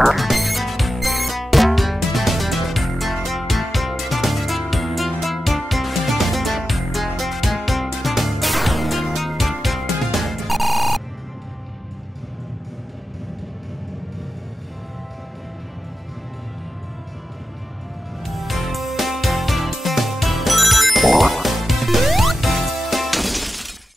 Bye.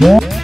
Yeah.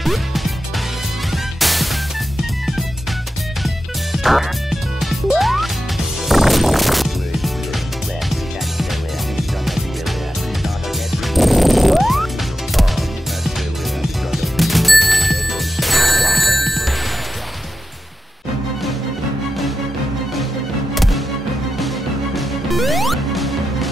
Música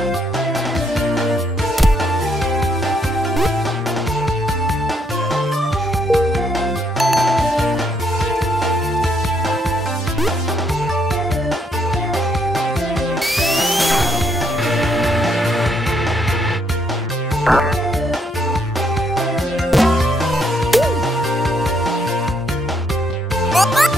Bye.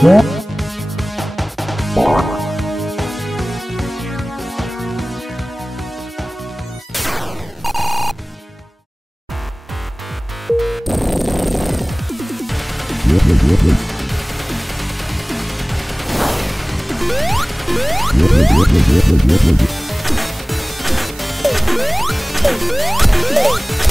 Yeah!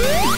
Yeah.